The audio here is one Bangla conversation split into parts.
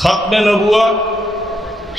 খতমে নবুয়া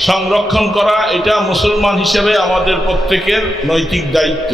সংরক্ষণ করা, এটা মুসলমান হিসেবে আমাদের প্রত্যেকের নৈতিক দায়িত্ব।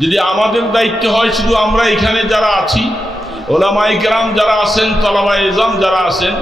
যদি আমাদের দায়িত্ব হয়, শুধু আমরা এখানে যারা আছি ওলামাই কেরাম যারা আছেন তলামা এজাম যারা আছেন,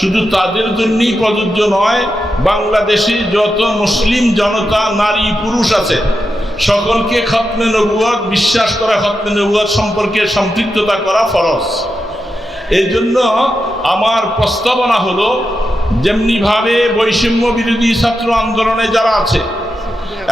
শুধু তাদের জন্যই প্রযোজ্য নয়, বাংলাদেশে যত মুসলিম জনতা, নারী, পুরুষ আছে, সকলকে খতমে নবুয়াত, বিশ্বাস করা খতমে নবুয়াত সম্পর্কে সম্পৃক্ততা করা ফরজ। এই জন্য আমার প্রস্তাবনা হলো, যেমনিভাবে বৈষম্য বিরোধী ছাত্র আন্দোলনে যারা আছে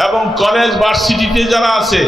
এবং কলেজ, ভার্সিটিতে যারা আছে,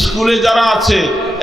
স্কুলে যারা আছে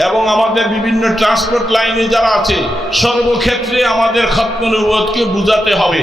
এবং আমাদের বিভিন্ন ট্রান্সপোর্ট লাইনে যারা আছে, সর্বক্ষেত্রে আমাদের খতমনবতকে বুঝাতে হবে।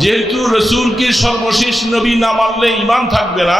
যেহেতু রসুলকে সর্বশেষ নবী না মানলে ইমান থাকবে না,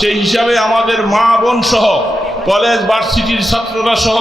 সেই হিসাবে আমাদের মা বোন সহ, কলেজ, ভার্সিটির ছাত্ররা সহ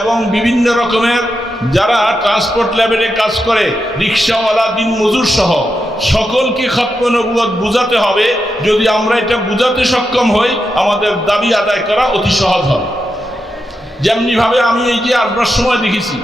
এবং বিভিন্ন রকমের যারা ট্রান্সপোর্ট লেভেলে কাজ করে রিক্সাওয়ালা দিন মজুর সহ, সকলকে খতম নবুয়ত বুঝাতে হবে, যদি আমরা এটা বুঝাতে সক্ষম হই, আমাদের দাবি আদায় করা অতি সহজ হবে। যেমনিভাবে আমি এই যে আসবার সময় দেখেছি,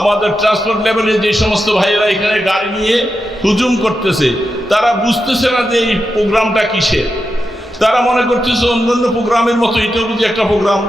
আমাদের ট্রান্সপোর্ট লেভেলে যে সমস্ত ভাইয়েরা এখানে গাড়ি নিয়ে হুজুম করতেছে, তারা বুঝতেছে না যে এই প্রোগ্রামটা কিসের। তারা মনে করতেছে, অন্যান্য প্রোগ্রামের মতো এটাও বুঝি একটা প্রোগ্রাম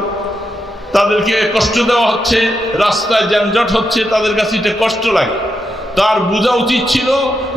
তাদেরকে কষ্ট দেওয়া হচ্ছে, রাস্তায় যানজট হচ্ছে, তাদের কাছে এটা কষ্ট লাগে। তার বোঝা উচিত ছিল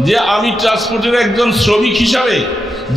যে আমি ট্রান্সপোর্টের একজন শ্রমিক হিসাবে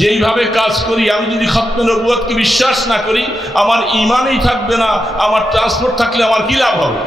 যেইভাবে কাজ করি, আমি যদি খতমে নবুয়াদকে বিশ্বাস না করি, আমার ইমানেই থাকবে না, আমার ট্রান্সপোর্ট থাকলে আমার কী লাভ হবে?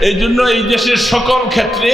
এই জন্য এই দেশের সকল ক্ষেত্রে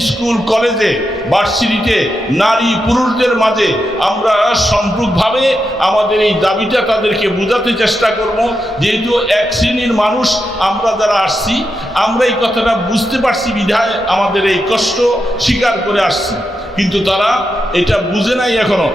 স্কুল, কলেজে, ভার্সিটিতে নারী, পুরুষদের মাঝে আমরা সম্পূর্ণভাবে আমাদের এই দাবিটা তাদেরকে বোঝাতে চেষ্টা করব। যেহেতু এক শ্রেণির মানুষ আমরা যারা আসছি, আমরা এই কথাটা বুঝতে পারছি বিধায় আমাদের এই কষ্ট স্বীকার করে আসছি। কিন্তু তারা এটা বুঝে নাই এখনও।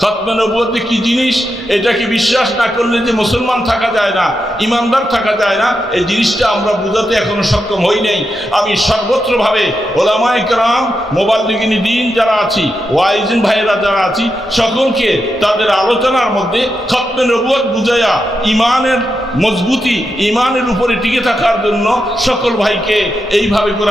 খতমে নবুয়তে কি জিনিস? এটাকে বিশ্বাস না করলে যে মুসলমান থাকা যায় না, ইমানদার থাকা যায় না? এই জিনিসটা আমরা বুঝাতে এখনও সক্ষম হই নাই। আমি সর্বত্রভাবে ওলামায় গ্রাম মোবাইল দিন যারা আছি, ওয়াইজিন ভাইয়েরা যারা আছি, সকলকে তাদের আলোচনার মধ্যে খতমে নবুয়ত বুঝাইয়া, ইমানের মজবুতি ইমানের উপরে টিকে থাকার জন্য সকল ভাইকে এইভাবে করে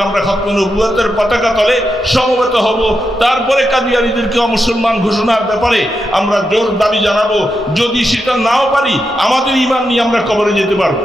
আমরা খতমে নবুয়তের পতাকা তলে সমবেত হব। তারপরে কাদিয়ানিদেরকে মুসলমান ঘোষণার ব্যাপারে আমরা জোর দাবি জানাব। যদি সেটা নাও পারি, আমাদের ইমান নিয়ে আমরা কবরে যেতে পারব।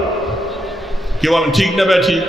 কে বলেন, ঠিক না ব্যাঠি?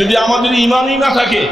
যদি আমাদের ইমানই না থাকে,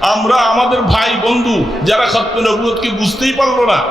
আমরা আমাদের ভাই বন্ধু যারা খতমে নবুয়তকে বুঝতেই পারল না।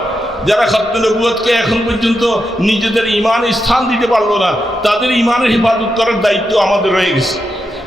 যারা খতমে নবুয়তকে এখন পর্যন্ত নিজেদের ইমানে স্থান দিতে পারল না, তাদের ইমানের হেফাজত করার দায়িত্ব আমাদের রয়ে গেছে।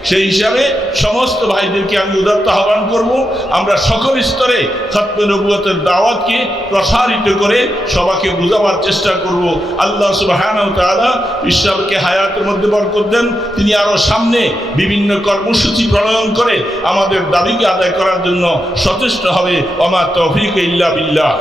সেই হিসাবে সমস্ত ভাইদেরকে আমি উদাত্ত আহ্বান করব, আমরা সকল স্তরে খতমে নবুয়তের দাওয়াতকে প্রসারিত করে সবাইকে বোঝাবার চেষ্টা করব। আল্লাহ সুবাহান তালা ঈশ্বরকে হায়াতের মধ্যে বরকত দেন, তিনি আরও সামনে বিভিন্ন কর্মসূচি প্রণয়ন করে আমাদের দাবিকে আদায় করার জন্য সচেষ্ট হবে। অমা তৌফিক ইল্লা বিল্লাহ।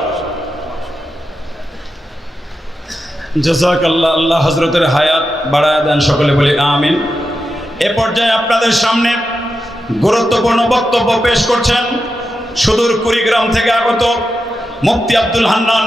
জাজাক আল্লাহ আল্লাহ হজরতের হায়াত বাড়ায় দেন সকলে বলি আমিন। এ পর্যায়ে আপনাদের সামনে গুরুত্বপূর্ণ বক্তব্য পেশ করছেন সুদূর কুড়িগ্রাম থেকে আগত মুফতি আব্দুল হান্নান,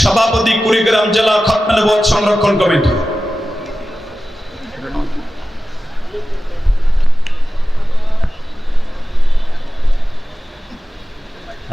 সভাপতি কুড়িগ্রাম জেলা খতমানবোধ সংরক্ষণ কমিটি।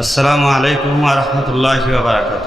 আসসালামু আলাইকুম রহমতুল্লাহ বারকাত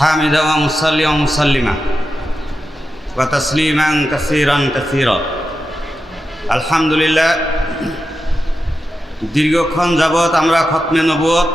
হামিদা মুসাল্লি মুসাল্লিমা ওয়া তাসলিমান কাসিরান কাসিরা। আলহামদুলিল্লাহ, দীর্ঘক্ষণ যাবৎ আমরা খতমে নবুয়ত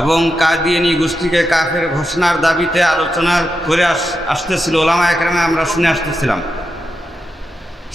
এবং কাদিয়ানি গোষ্ঠীকে কাফের ঘোষণার দাবিতে আলোচনা করে আস, আসতেছিল, ওলামা একরামে আমরা শুনে আসতেছিলাম।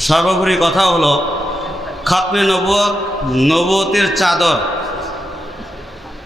সর্বোপরি কথা হলো, খতমে নবুয়ত নবতের চাদর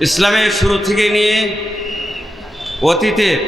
ইসলামের শুরু থেকে নিয়ে অতীতের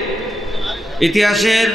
ইতিহাসের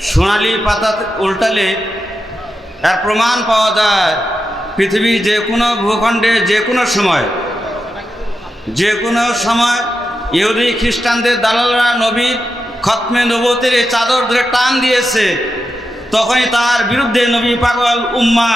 সোনালি পাতা উল্টালে এর প্রমাণ পাওয়া যায় পৃথিবীর যে কোনো ভূখণ্ডে, যে কোনো সময়। যে কোনো সময় ইহুদি খ্রিস্টানদের দালালরা নবীর খতমে নবতের এই চাদর ধরে টান দিয়েছে, তখনই তার বিরুদ্ধে নবী পাগল উম্মা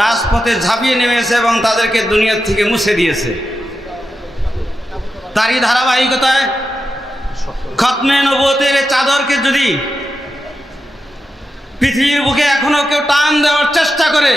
রাজপথে ঝাঁপিয়ে নেমেছে এবং তাদেরকে দুনিয়ার থেকে মুছে দিয়েছে। তারই ধারাবাহিকতায় খতমে নবতের চাদরকে যদি পৃথিবীর বুকে এখনও কেউ টান দেওয়ার চেষ্টা করে,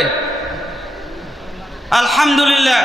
আলহামদুলিল্লাহ,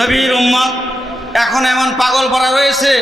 নবীর উম্মত এখন এমন পাগল পড়া রয়েছে,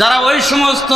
যারা ওই সমস্ত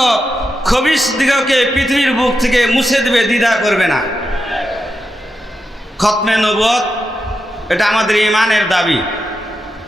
খবিস দিগকে পৃথিবীর বুক থেকে মুছে দেবে, দ্বিধা করবে না। খতমে নবত এটা আমাদের ইমানের দাবি।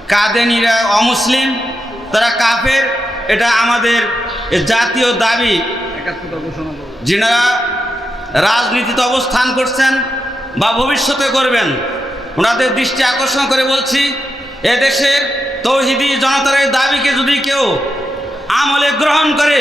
কাদেনিরা অমুসলিম, তারা কাফের, এটা আমাদের জাতীয় দাবি যিনারা রাজনীতিতে অবস্থান করছেন বা ভবিষ্যতে করবেন, ওনাদের দৃষ্টি আকর্ষণ করে বলছি, এদেশের তৌহিদি জনতার দাবিকে যদি কেউ আমলে গ্রহণ করে,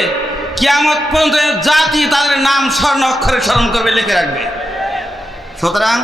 কিয়ামত পর্যন্ত জাতি তাদের নাম স্বর্ণ অক্ষরে স্মরণ করবে, লিখে রাখবে। সুতরাং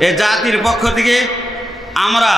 এ জাতির পক্ষ থেকে আমরা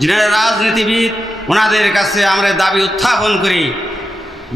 যিনারা রাজনীতিবিদ, ওনাদের কাছে আমরা দাবি উত্থাপন করি।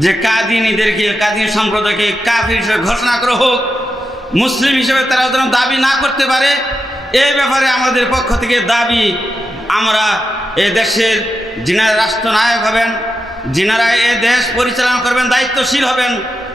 যে কাদিনীদেরকে, কাদিনী সম্প্রদায়কে কাফির হিসেবে ঘোষণা করা হোক, মুসলিম হিসেবে তারা যেন দাবি না করতে পারে এই ব্যাপারে আমাদের পক্ষ থেকে দাবি, আমরা এ দেশের যিনারা রাষ্ট্রনায়ক হবেন, যিনারা এ দেশ পরিচালনা করবেন, দায়িত্বশীল হবেন,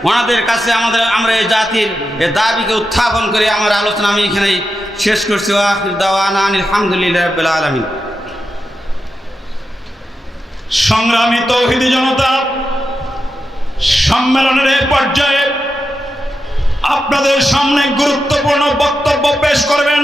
ওনাদের কাছে আমাদের, আমরা এই জাতির এ দাবিকে উত্থাপন করে আমার আলোচনা আমি এখানে শেষ করছি। আলহামদুলিল্লাহ সংগ্রামী তৌহিদি জনতা সম্মেলনের এই পর্যায়ে আপনাদের সামনে গুরুত্বপূর্ণ বক্তব্য পেশ করবেন।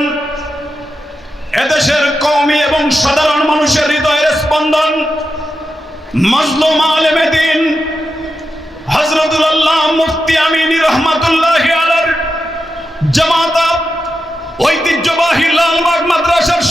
এদেশের কওমি এবং সাধারণ মানুষের হৃদয়ের স্পন্দন মজলুম আলেমে দিন হজরতুল্লাহ মুফতি আমিনী রহমাতুল্লাহ আলার জামাতা ঐতিহ্যবাহী লালবাগ মাদ্রাসার